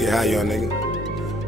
Get high, young nigga.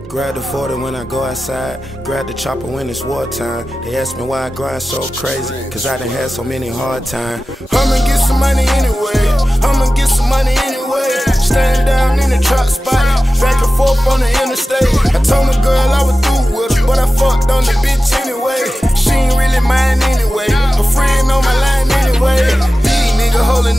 Grab the 40 when I go outside. Grab the chopper when it's wartime. They ask me why I grind so crazy. Cause I done had so many hard times. I'ma get some money anyway. I'ma get some money anyway. Stand down in the truck spot. Back and forth on the interstate. I told my girl I was through with her. But I fucked on the bitch anyway. She ain't really mine anyway. A friend on my line anyway. These niggas holding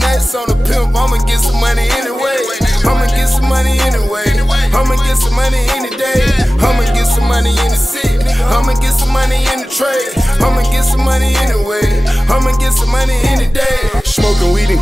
nuts on the pimp. I'ma get some money anyway. I'ma get some money anyway. I'ma get some money any day. I'ma get some money in the city.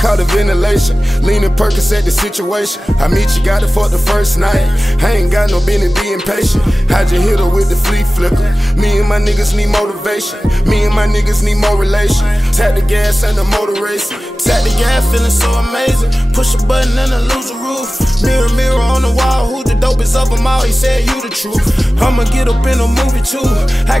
Smoking weed and caught the ventilation. Leaning Percocet at the situation. I meet you, got it for the first night. I ain't got no business being patient. I just hit her with the flea flicker. Me and my niggas need motivation. Me and my niggas need more relation. Tap the gas and the motor racing. Tap the gas, feeling so amazing. Push a button and I lose the roof. Mirror, mirror on the wall. Who the dopest of them all? He said you the truth. I'ma get up in a movie too. I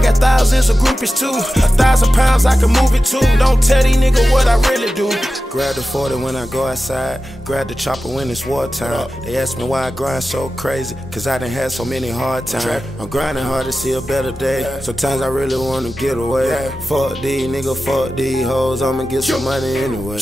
got thousands of groupies too. A thousand pounds I can move it too. Don't tell these niggas what I really do. Grab the 40 when I go outside. Grab the chopper when it's wartime. They ask me why I grind so crazy. Cause I done had so many hard times. I'm grinding hard to see a better day. Sometimes I really wanna get away. Fuck these niggas, fuck these hoes. I'ma get some money anyway.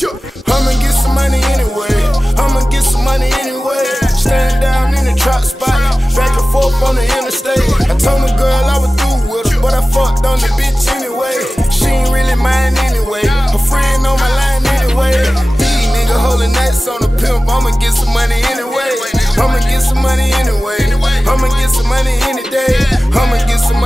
I'ma get some money anyway. I'ma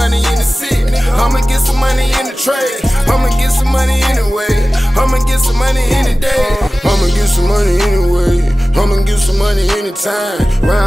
money in the city. I'ma get some money in the trade. I'ma get some money anyway. I'ma get some money any day. I'ma get some money anyway. I'ma get some money anytime. Round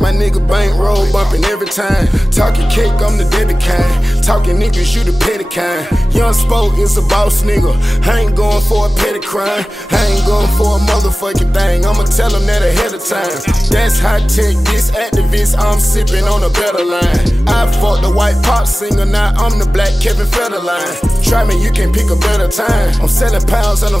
my nigga bankroll bumping every time. Talking cake, I'm the debit kind. Talking niggas, you the petty kind. Young Spodee is a boss nigga. I ain't going for a petty crime. I ain't going for a motherfucking thing. I'ma tell them that ahead of time. That's high tech, this activist, I'm sipping on a better line. I fought the white pop singer, now I'm the black Kevin Federline. Try me, you can pick a better time. I'm selling pounds and I'm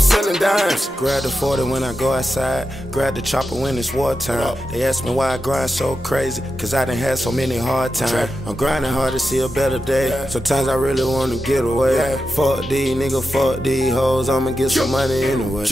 selling dimes. Grab the 40 when I go outside. Grab the chopper when it's wartime. They ask me why I grind so crazy. Cause I done had so many hard times. I'm grinding hard to see a better day. Sometimes I really wanna get away. Fuck these niggas, fuck these hoes. I'ma get some money anyway.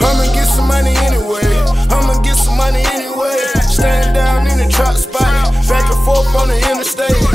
I'ma get some money anyway. I'ma get some money anyway. Stand down in the truck spot. Back and forth on the interstate.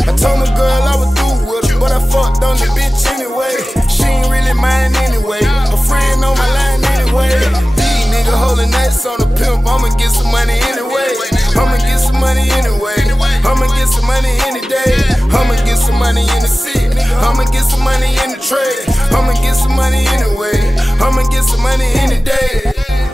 Money in the city. I'ma get some money in the trade. I'ma get some money anyway. I'ma get some money any day.